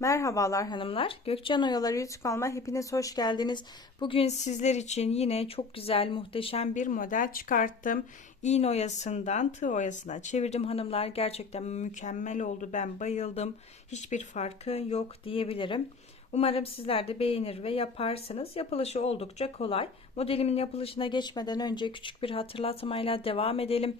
Merhabalar hanımlar. Gökçen Oyaları YouTube kanalıma hepiniz hoş geldiniz. Bugün sizler için yine çok güzel muhteşem bir model çıkarttım. İğne oyasından tığ oyasına çevirdim hanımlar. Gerçekten mükemmel oldu. Ben bayıldım. Hiçbir farkı yok diyebilirim. Umarım sizler de beğenir ve yaparsınız. Yapılışı oldukça kolay. Modelimin yapılışına geçmeden önce küçük bir hatırlatmayla devam edelim.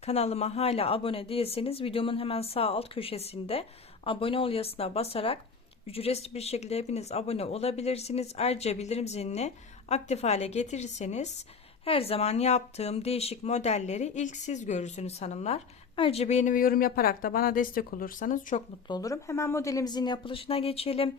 Kanalıma hala abone değilseniz videomun hemen sağ alt köşesinde abone ol yazısına basarak ücretsiz bir şekilde hepiniz abone olabilirsiniz. Ayrıca bildirim zilini aktif hale getirirseniz her zaman yaptığım değişik modelleri ilk siz görürsünüz hanımlar. Ayrıca beğeni ve yorum yaparak da bana destek olursanız çok mutlu olurum. Hemen modelimizin yapılışına geçelim.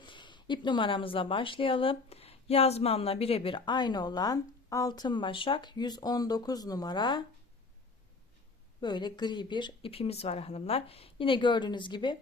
İp numaramızla başlayalım. Yazmamla birebir aynı olan altın başak 119 numara böyle gri bir ipimiz var hanımlar. Yine gördüğünüz gibi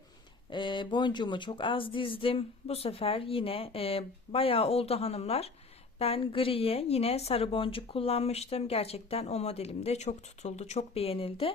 e, boncuğumu çok az dizdim. Bu sefer yine e, bayağı oldu hanımlar. Ben griye yine sarı boncuk kullanmıştım. Gerçekten o modelimde çok tutuldu. Çok beğenildi.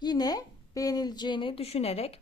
Yine beğenileceğini düşünerek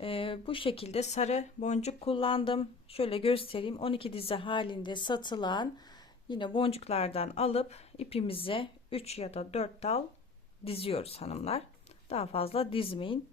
e, bu şekilde sarı boncuk kullandım. Şöyle göstereyim. 12 dizi halinde satılan yine boncuklardan alıp ipimize 3 ya da 4 dal diziyoruz hanımlar. Daha fazla dizmeyin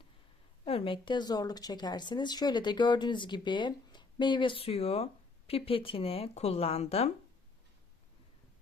örmekte zorluk çekersiniz. Şöyle de gördüğünüz gibi meyve suyu pipetini kullandım.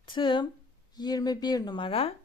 Tığım 21 numara.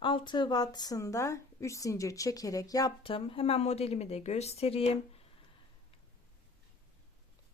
Altı battısında 3 zincir çekerek yaptım. Hemen modelimi de göstereyim.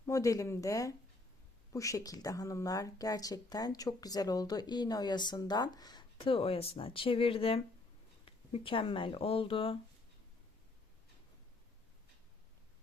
Modelimde bu şekilde hanımlar gerçekten çok güzel oldu. İğne oyasından tığ oyasına çevirdim. Mükemmel oldu.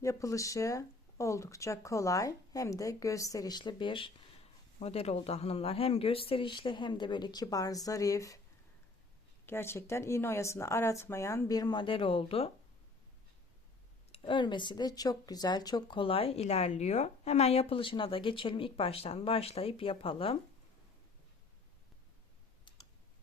Yapılışı oldukça kolay hem de gösterişli bir model oldu hanımlar. Hem gösterişli hem de böyle kibar, zarif. Gerçekten iğne oyasını aratmayan bir model oldu. Örmesi de çok güzel, çok kolay ilerliyor. Hemen yapılışına da geçelim. İlk baştan başlayıp yapalım.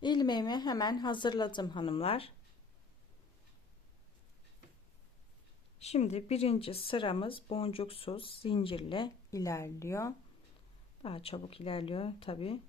İlmeğimi hemen hazırladım hanımlar. Şimdi birinci sıramız boncuksuz zincirle ilerliyor. Daha çabuk ilerliyor tabi.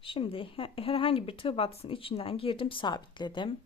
Şimdi herhangi bir tığ battısının içinden girdim sabitledim.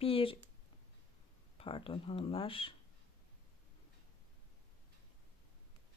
Bir pardon hanımlar.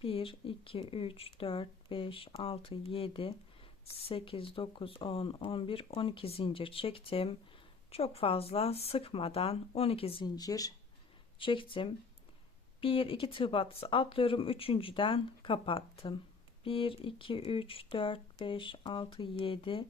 1 2 3 4 5 6 7 8 9 10 11 12 zincir çektim. Çok fazla sıkmadan 12 zincir çektim. 1 2 tığ battısı atlıyorum. Üçüncüden kapattım. 1 2 3 4 5 6 7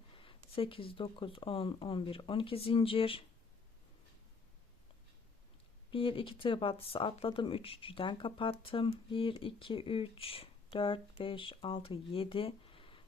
8 9 10 11 12 zincir. 1 2 tığ battısı atladım. Üçüncüden kapattım. 1 2 3 4 5 6 7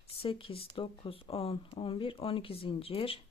8 9 10 11 12 zincir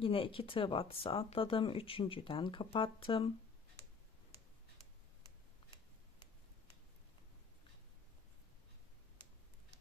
yine iki tığ batısı atladım. Üçüncüden kapattım.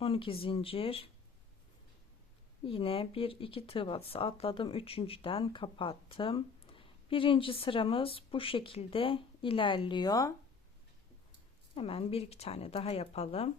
On iki zincir. Yine bir iki tığ batısı atladım. Üçüncüden kapattım. Birinci sıramız bu şekilde ilerliyor. Hemen bir iki tane daha yapalım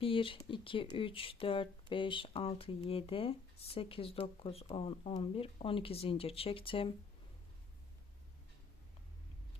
1 2 3 4 5 6 7 8 9 10 11 12 zincir çektim.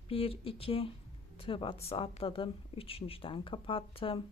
1 2 tığ batısı atladım. Üçüncüden kapattım.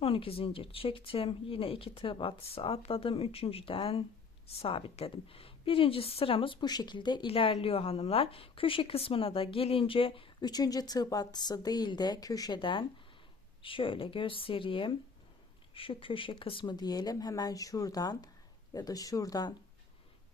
On iki zincir çektim. Yine iki tığ batısı atladım. Üçüncüden sabitledim Birinci sıramız bu şekilde ilerliyor hanımlar. Köşe kısmına da gelince üçüncü tığ battısı değil de köşeden şöyle göstereyim. Şu köşe kısmı diyelim hemen şuradan ya da şuradan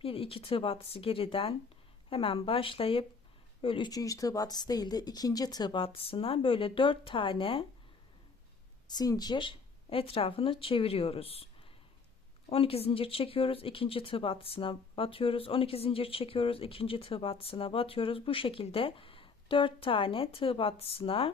bir iki tığ battısı geriden hemen başlayıp böyle üçüncü tığ battısı değil de ikinci tığ battısına böyle dört tane zincir etrafını çeviriyoruz. 12 zincir çekiyoruz ikinci tığ battısına batıyoruz 12 zincir çekiyoruz ikinci tığ battısına batıyoruz bu şekilde 4 tane tığ battısına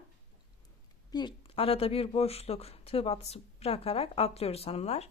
bir arada bir boşluk tığ battısı bırakarak atlıyoruz hanımlar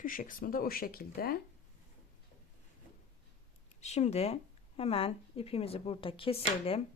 Köşe kısmı da o şekilde. Şimdi hemen ipimizi burada keselim.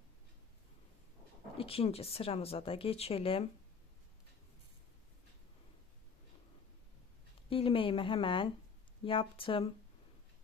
İkinci sıramıza da geçelim. İlmeğimi hemen yaptım.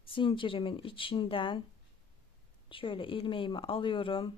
Zincirimin içinden şöyle ilmeğimi alıyorum.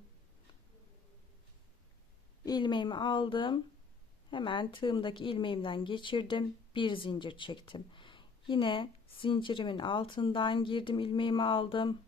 ilmeğimi aldım. Hemen tığımdaki ilmeğimden geçirdim. Bir zincir çektim. Yine zincirimin altından girdim. ilmeğimi aldım.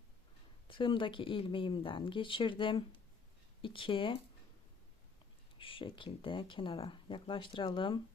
Tığımdaki ilmeğimden geçirdim. 2 şu şekilde kenara yaklaştıralım.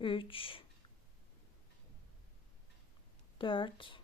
3 4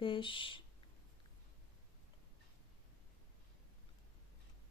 5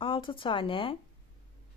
6 tane.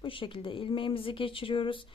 Bu şekilde ilmeğimizi geçiriyoruz.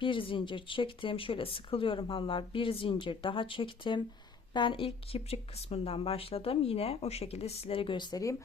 Bir zincir çektim. Şöyle sıkılıyorum hanımlar. Bir zincir daha çektim. Ben ilk kiprik kısmından başladım. Yine o şekilde sizlere göstereyim.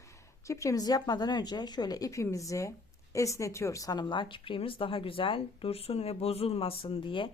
Kipriğimizi yapmadan önce şöyle ipimizi esnetiyoruz hanımlar. Kipriğimiz daha güzel dursun ve bozulmasın diye.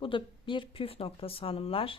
Bu da bir püf noktası hanımlar.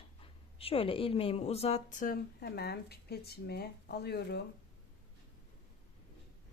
Şöyle ilmeğimi uzattım. Hemen pipetimi alıyorum.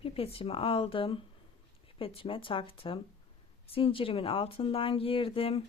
Pipetimi aldım. Pipetime taktım. Zincirimin altından girdim.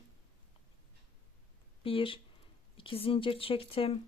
Bir iki zincir çektim.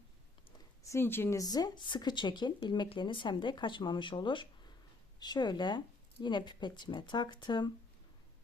Zincirinizi sıkı çekin. İlmekleriniz hem de kaçmamış olur. Şöyle yine pipetime taktım.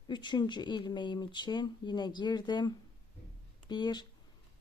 Üçüncü ilmeğim için yine girdim. Bir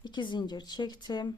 iki zincir çektim.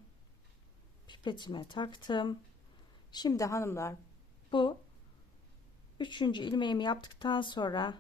Pipetime taktım. Şimdi hanımlar bu üçüncü ilmeğimi yaptıktan sonra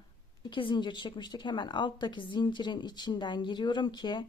iki zincir çekmiştik. Hemen alttaki zincirin içinden giriyorum ki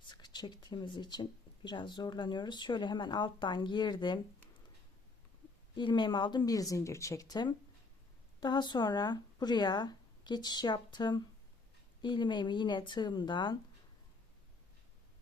sıkı çektiğimiz için biraz zorlanıyoruz. Şöyle hemen alttan girdim ilmeğimi aldım bir zincir çektim. Daha sonra buraya geçiş yaptım. İlmeğimi yine tığımdan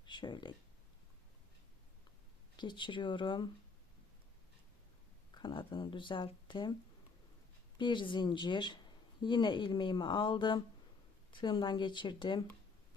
şöyle geçiriyorum. Kanadını düzelttim. Bir zincir. Yine ilmeğimi aldım. Tığımdan geçirdim.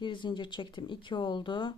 Bir zincir çektim. 2 oldu.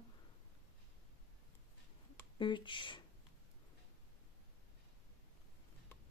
3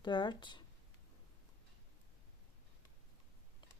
4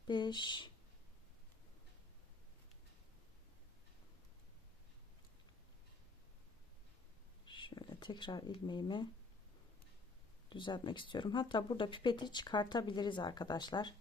5 şöyle tekrar ilmeğimi düzeltmek istiyorum. Hatta burada pipeti çıkartabiliriz arkadaşlar.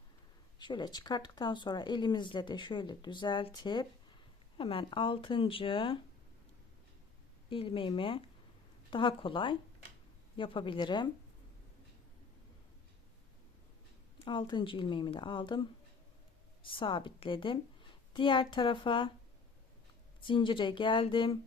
Şöyle çıkarttıktan sonra elimizle de şöyle düzeltip hemen altıncı ilmeğimi daha kolay yapabilirim 6. ilmeğimi de aldım. Sabitledim. Diğer tarafa zincire geldim.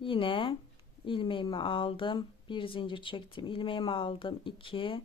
Yine ilmeğimi aldım. Bir zincir çektim. İlmeğimi aldım. 2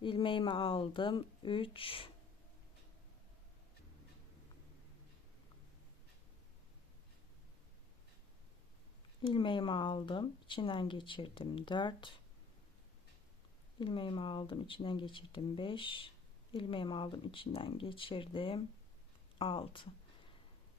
ilmeğimi aldım. 3 ilmeğimi aldım. İçinden geçirdim. 4 ilmeğimi aldım içinden geçirdim. 5 ilmeğimi aldım içinden geçirdim. 6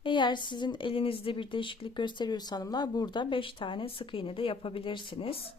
eğer sizin elinizde bir değişiklik gösteriyorsa hanımlar burada 5 tane sık iğne de yapabilirsiniz.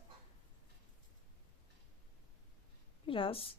Biraz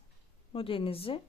modelinizi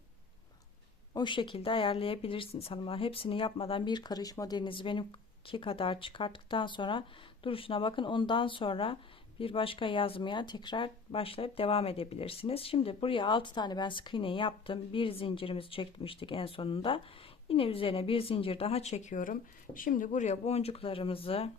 o şekilde ayarlayabilirsiniz hanımlar. Hepsini yapmadan bir karış modelinizi benimki kadar çıkarttıktan sonra duruşuna bakın. Ondan sonra bir başka yazmaya tekrar başlayıp devam edebilirsiniz. Şimdi buraya 6 tane ben sık iğne yaptım. Bir zincirimizi çekmiştik en sonunda. Yine üzerine bir zincir daha çekiyorum. Şimdi buraya boncuklarımızı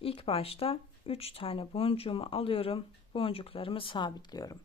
ilk başta 3 tane boncuğumu alıyorum. Boncuklarımı sabitliyorum.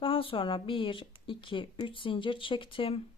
Daha sonra 1 2 3 zincir çektim.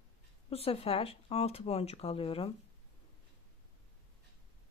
Bu sefer 6 boncuk alıyorum.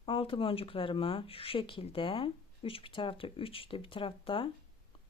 6 boncuklarımı şu şekilde 3 bir tarafta 3 de bir tarafta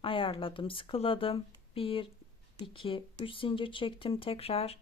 ayarladım sıkıladım. 1 2 3 zincir çektim tekrar.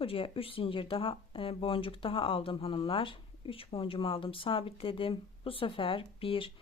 Buraya 3 zincir daha e, boncuk daha aldım hanımlar. 3 boncuğumu aldım sabitledim. Bu sefer 1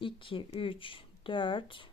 2 3 4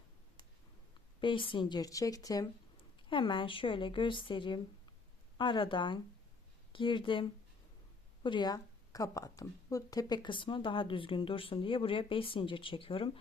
5 zincir çektim. Hemen şöyle göstereyim. Aradan girdim buraya kapattım. Bu tepe kısmı daha düzgün dursun diye buraya 5 zincir çekiyorum.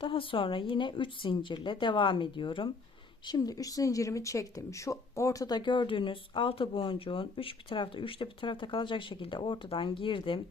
Daha sonra yine 3 zincirle devam ediyorum. Şimdi 3 zincirimi çektim. Şu ortada gördüğünüz altı boncuğun 3 bir tarafta 3 de bir tarafta kalacak şekilde ortadan girdim.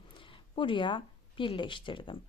Buraya birleştirdim.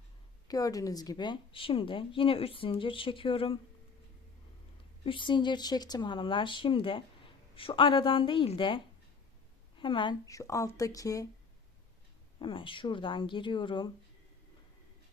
Gördüğünüz gibi şimdi yine 3 zincir çekiyorum. 3 zincir çektim hanımlar. Şimdi şu aradan değil de hemen şu alttaki hemen şuradan giriyorum.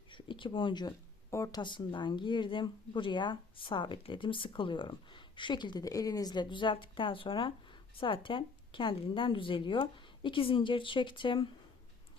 Şu iki boncuğun ortasından girdim. Buraya sabitledim sıkılıyorum. Şu şekilde de elinizle düzelttikten sonra zaten kendiliğinden düzeliyor. 2 zincir çektim.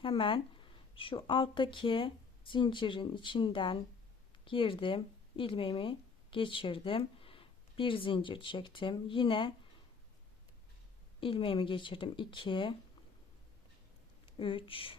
Hemen şu alttaki zincirin içinden girdim. İlmeğimi geçirdim. Bir zincir çektim. Yine ilmeğimi geçirdim. 2 3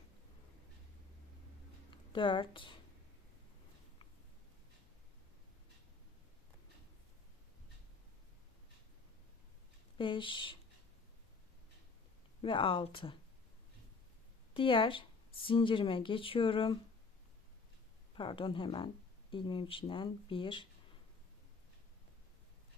4 5 ve 6 diğer zincirime geçiyorum. Pardon hemen ilmeğim içinden 1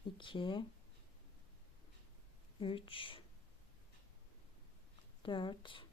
2 3 4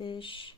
5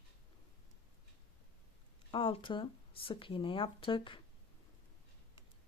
6 sık iğne yaptık.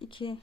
2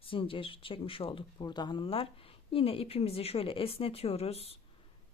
zincir çekmiş olduk burada hanımlar. Yine ipimizi şöyle esnetiyoruz.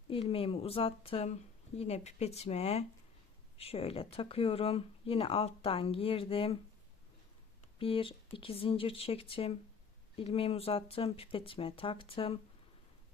İlmeğimi uzattım. Yine pipetime şöyle takıyorum. Yine alttan girdim. Bir iki zincir çektim. İlmeğimi uzattım pipetime taktım.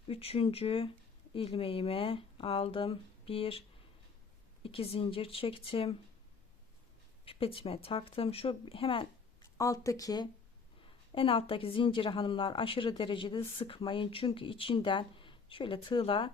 Üçüncü ilmeğime aldım. Bir iki zincir çektim. Pipetime taktım. Şu hemen alttaki en alttaki zinciri hanımlar aşırı derecede sıkmayın. Çünkü içinden şöyle tığla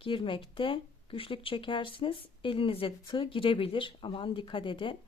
girmekte güçlük çekersiniz. Elinize tığ girebilir. Aman dikkat edin.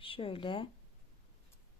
Şöyle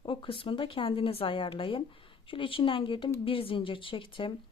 o kısmında kendiniz ayarlayın. Şöyle içinden girdim bir zincir çektim.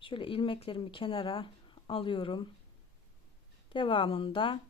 Şöyle ilmeklerimi kenara alıyorum. Devamında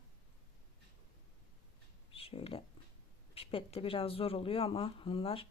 şöyle pipetle biraz zor oluyor ama hanımlar.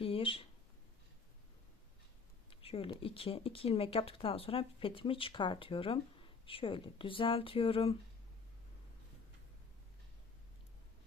Bir. Şöyle iki. İki ilmek yaptıktan sonra pipetimi çıkartıyorum. Şöyle düzeltiyorum.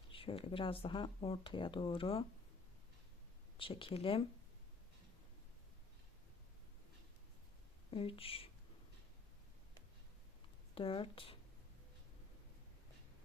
Şöyle biraz daha ortaya doğru çekelim. 3 4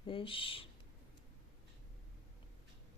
5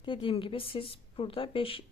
dediğim gibi siz burada 5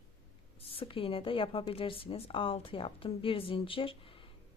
sık iğne de yapabilirsiniz. 6 yaptım bir zincir.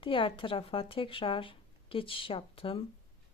Diğer tarafa tekrar geçiş yaptım.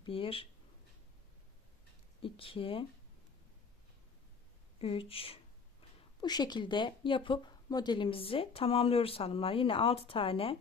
1 2 3 bu şekilde yapıp modelimizi tamamlıyoruz hanımlar. Yine 6 tane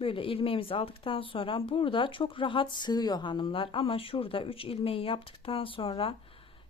böyle ilmeğimizi aldıktan sonra burada çok rahat sığıyor hanımlar. Ama şurada 3 ilmeği yaptıktan sonra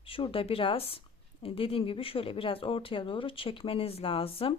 şurada biraz e, dediğim gibi şöyle biraz ortaya doğru çekmeniz lazım.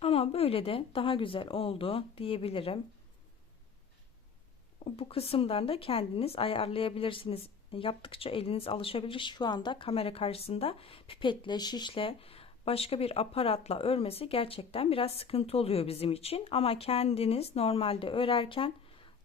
Ama böyle de daha güzel oldu diyebilirim. Bu kısımdan da kendiniz ayarlayabilirsiniz. Yaptıkça eliniz alışabilir. Şu anda kamera karşısında pipetle şişle başka bir aparatla örmesi gerçekten biraz sıkıntı oluyor bizim için. Ama kendiniz normalde örerken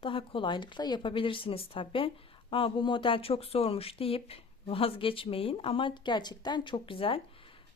daha kolaylıkla yapabilirsiniz tabi bu model çok zormuş deyip vazgeçmeyin. Ama gerçekten çok güzel.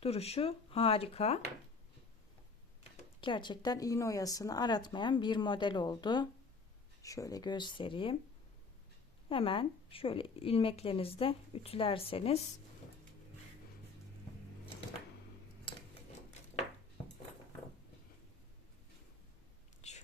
Duruşu harika. Gerçekten iğne oyasını aratmayan bir model oldu. Şöyle göstereyim. Hemen şöyle ilmeklerinizde ütülerseniz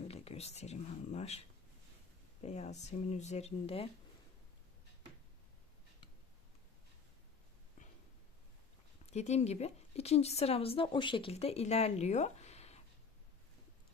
şöyle göstereyim hanımlar. Beyaz zemin üzerinde. Dediğim gibi ikinci sıramızda o şekilde ilerliyor.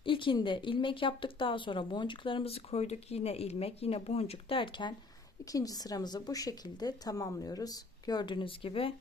İlkinde ilmek yaptık daha sonra boncuklarımızı koyduk. Yine ilmek yine boncuk derken İkinci sıramızı bu şekilde tamamlıyoruz. Gördüğünüz gibi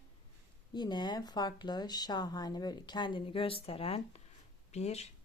yine farklı şahane böyle kendini gösteren bir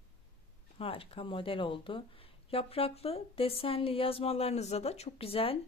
harika model oldu. Yapraklı desenli yazmalarınıza da çok güzel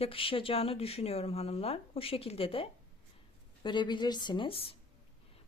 yakışacağını düşünüyorum hanımlar. O şekilde de örebilirsiniz.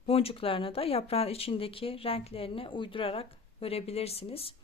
Boncuklarını da yaprağın içindeki renklerini uydurarak örebilirsiniz.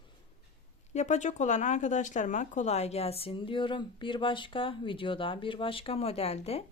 Yapacak olan arkadaşlarıma kolay gelsin diyorum. Bir başka videoda, bir başka modelde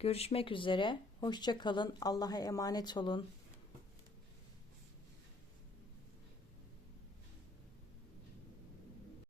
görüşmek üzere. Hoşça kalın. Allah'a emanet olun.